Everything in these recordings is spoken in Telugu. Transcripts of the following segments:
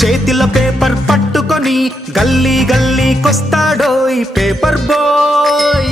చేతిలో పేపర్ పట్టుకొని గల్లీ గల్లీ కొస్తాడోయ్ పేపర్ బాయ్.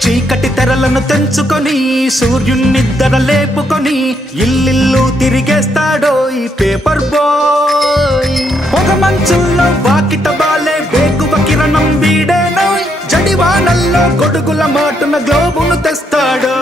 చీకటి తెరలను తెంచుకొని సూర్యునిద్దర లేపుకొని ఇల్లిల్లు తిరిగేస్తాడోయ్ పేపర్ బాయ్. పొగ మంచుల్లో వాకిట బాలే వేకువ కిరణం వీడేనో జడివానల్లో గొడుగుల మాటున గ్లోబును తెస్తాడో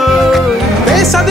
వేసవి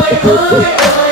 Hallelujah.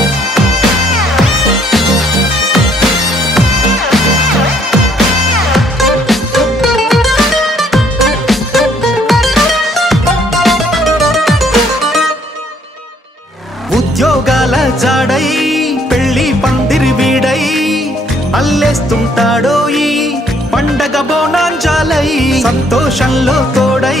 సంతోషంలో తోడై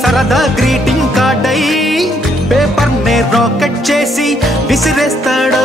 సరదా గ్రీటింగ్ కార్డై పేపర్ నే రాకెట్ చేసి విసిరేస్తాడో.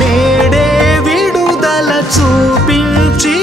నేడే విడుదల చూపించి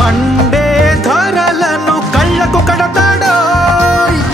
మండే ధరలను కళ్ళకు కడతాడో.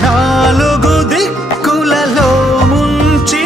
నాలుగు దిక్కులలో ముంచి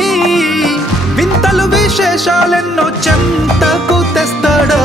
వింతలు విశేషాలెన్నో చెంతకు తెస్తాడో.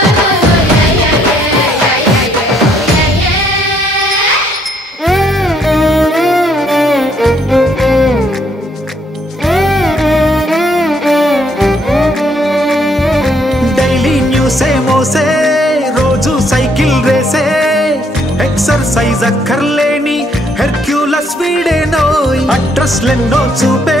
అడ్రస్ లెన్నో చూపే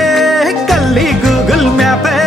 కల్లి గూగుల్ మ్యాపే.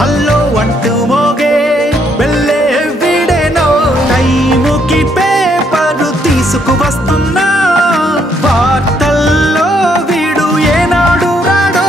హల్లో అంటూ మోగే వెళ్ళే వీడేనో టైముకి పేపరు తీసుకు వస్తున్నా. వార్తల్లో వీడు ఏనాడు రాడో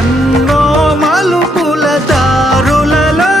ఎన్నో మలుపుల దారులలో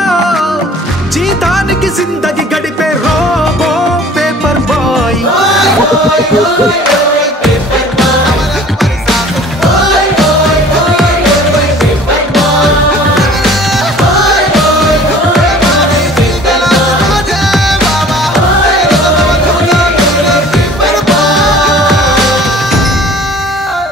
జీతానికి సిందగి గడిపే రోబో పేపర్ బాయ్.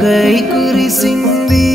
కై కురిసింది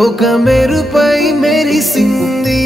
ఒక మెరుపై మెరిసింది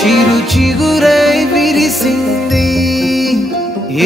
చిరు చిగురై విరిసింది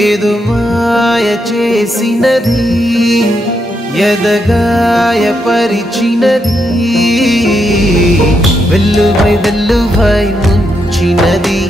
ఏదో మాయ చేసినది ఎదగాయ పరిచినది వెల్లువై వెల్లువై ముంచినది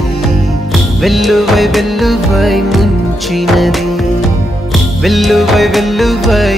వెల్లువై వెల్లువై ముంచినది వెల్లువై వెల్లువై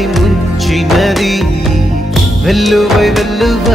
ముంచినది వెల్లువై వెల్లువై ముంచినది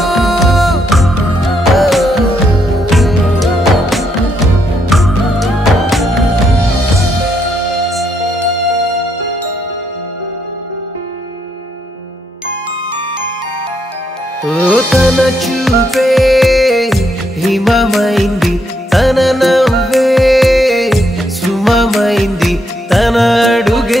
ನನ್ನ ಅಡುಗೆ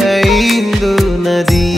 నది ನದಿ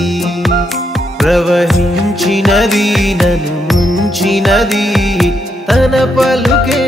ప్రవహించినది నన్ను ముంచినది తన పలుకే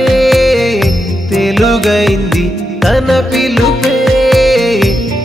తెలుగైంది తన పిలుపే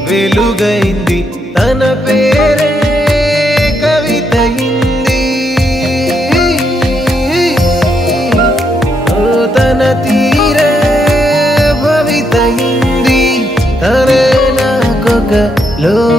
వెలుగైంది తన పే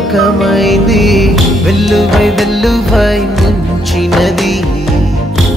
లోకమైంది. వెల్లువై వెల్లువై ముంచినది.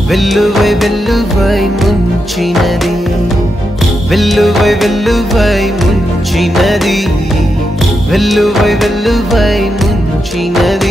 వెల్లువై వెల్లువై ముంచినది. వెల్లువై వెల్లువై ముంచినది. వెల్లువై వెల్లువై ముంచినది.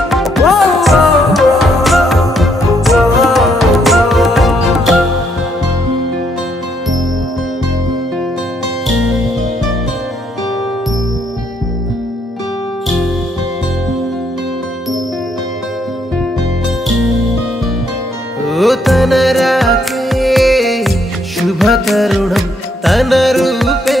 శుభకరుణం తన రూపే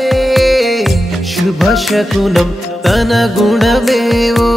శుభశకునం తన గుణమేవో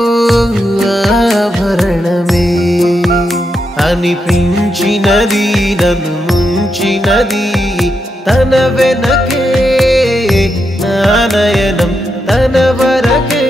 ఆభరణమే. అనిపించినది నన్ను ముంచినది తన వెనకే నానయనం తన వరకే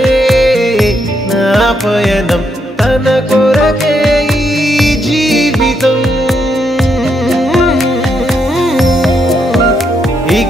నా పయనం తన కొరకే.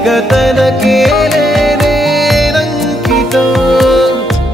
ఇక తనకే నేనంకితం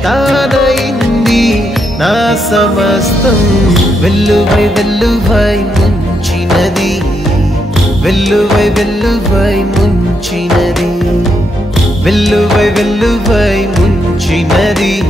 తానయింది నా సమస్తం. వెల్లువై వెల్లువై ముంచినది. వెల్లువై వెల్లువై ముంచినది. వెల్లువై వెల్లువై ముంచినది.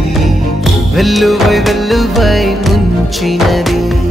వెల్లువై వెల్లువై ముంచినది.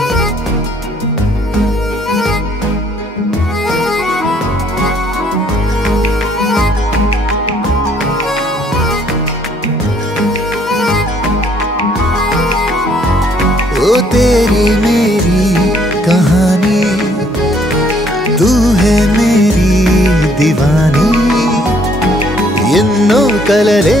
ఎన్నో కలలే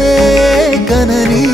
కనని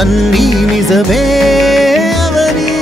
అన్నీ నిజమే అవని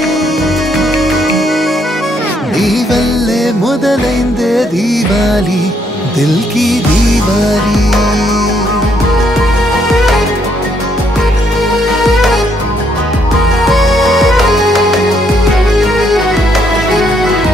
నీ వల్లే మొదలైందే దీవాలి దిల్కి దీవాలి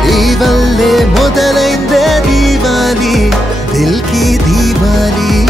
నీ వల్లే మొదలైందే దీవాలి దిల్కి దీవాలి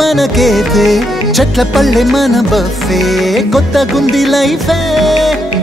మన కేఫే చెట్ల పళ్ళె మన బఫే కొత్త గుంది లైఫే.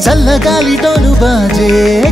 చల్లగాలి డోలు బాజే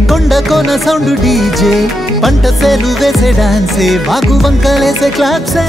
కొండ కోన సౌండ్ డీజే. పంట సేలు వేసే డాన్సే వాకు వంకలేసే క్లాప్సే.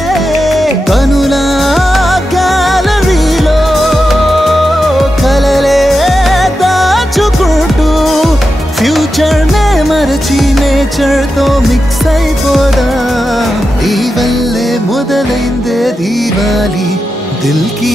కనులా గ్యాలరీలో కలలే దాచుకుంటూ ఫ్యూచర్ నే మరచి నేచర్తో మిక్స్ అయిపోదా. నీ వల్లే మొదలైందే దీవాలి దిల్కి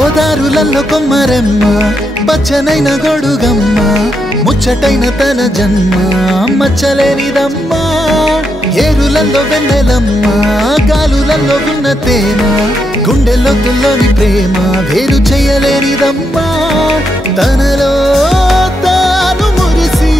ఓదారులలో కొమ్మరెమ్మ పచ్చనైన గొడుగమ్మ ముచ్చటైన తన జన్మ మచ్చలేనిదమ్మా ఏరులలో వెన్నెలమ్మ గాలులలో ఉన్న తేమ గుండెలొద్దుల్లోని ప్రేమ వేరు చేయలేనిదమ్మా. తనలో తాను మురిసి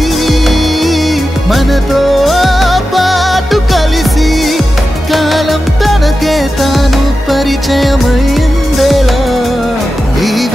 మనతో పాటు కలిసి కాలం తనకే తాను పరిచయమైందేలా.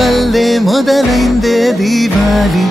వల్లే మొదలైందే దీవాలి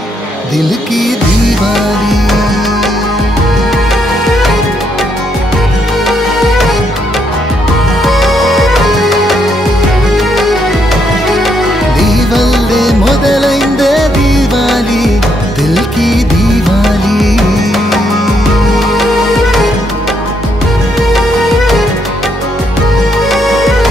దిల్కి దీవాలి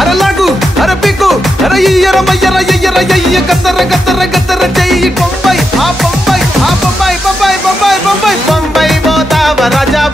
అరలాగు అరపికు అరయ్యర మయ్యర ఎయ్యర ఎయ్య కత్తర కత్తర కత్తర చెయ్యి బొంబాయి ఆ బొంబాయి ఆ బొంబాయి బొంబాయి బొంబాయి బొంబాయి బొంబాయి పోతావ రాజా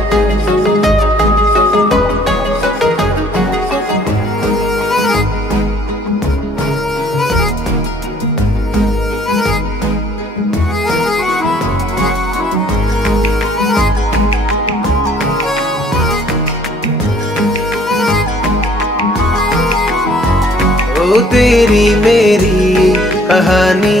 कहानी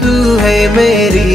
तू है मेरी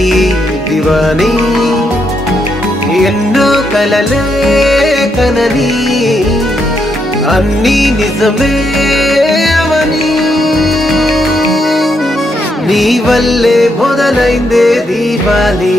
दीवानी। ఎన్నో కలలే కనని అన్నీ నిజమే నీ వల్లే మొదలైందే దీవాలి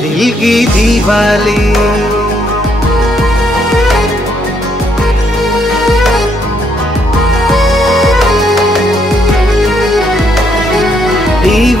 దిల్గి దీపాలి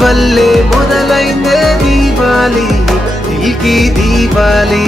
వల్లే మొదలైందే దీవాలి దిల్కి దీవాలి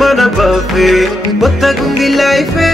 మన బఫే. కొత్తగుంది లైఫే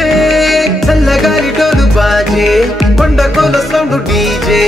చల్లగాలి టోలు బాజే. కొండ కోన సౌండ్ డీజే.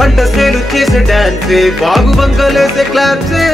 పంట సేలు చేసే డాన్సే బాగు బంకలేసే క్లాప్సే.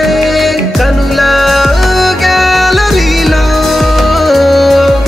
కనులా గ్యాలరీలో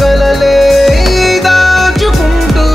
కలలే దాచుకుంటూ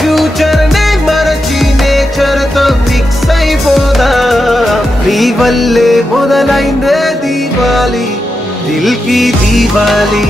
ఫ్యూచర్ నే మరచి నేచర్తో మిక్స్ అయిపోదా. నీ వల్లే మొదలైందే దిల్కి దీవాలి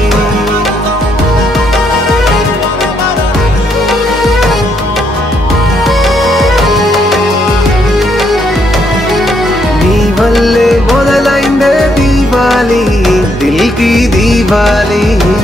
నీ వల్లే మొదలైందే దీవాలి దిల్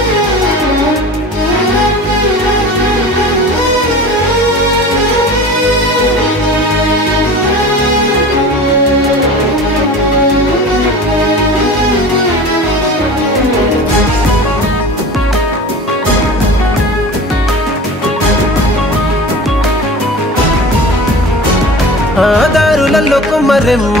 రెమ్మ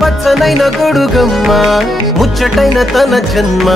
పచ్చనైన గొడుగమ్మ ముచ్చటైన తన జన్మ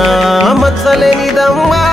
మచ్చలేనిదమ్మా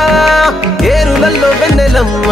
ఏరులల్లో వెన్నెలమ్మ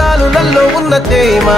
గాలులల్లో ఉన్న తేమ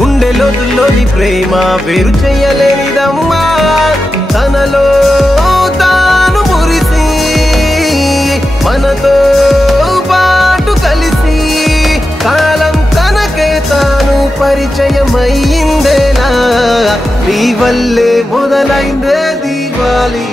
గుండె లోతుల్లోని ప్రేమ వేరు చెయ్యలేనిదమ్మా తనలో తాను మురిసి మనతో పాటు కలిసి కాలం తనకే తాను పరిచయమయ్యిందేలా నీ వల్లే మొదలైందే దీవాలి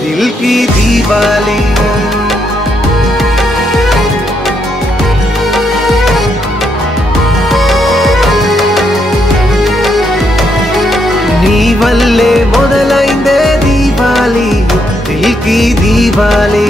దిల్కి దీవాలి నీ వల్లే మొదలైందే దీవాలి దిల్కి దీవాలి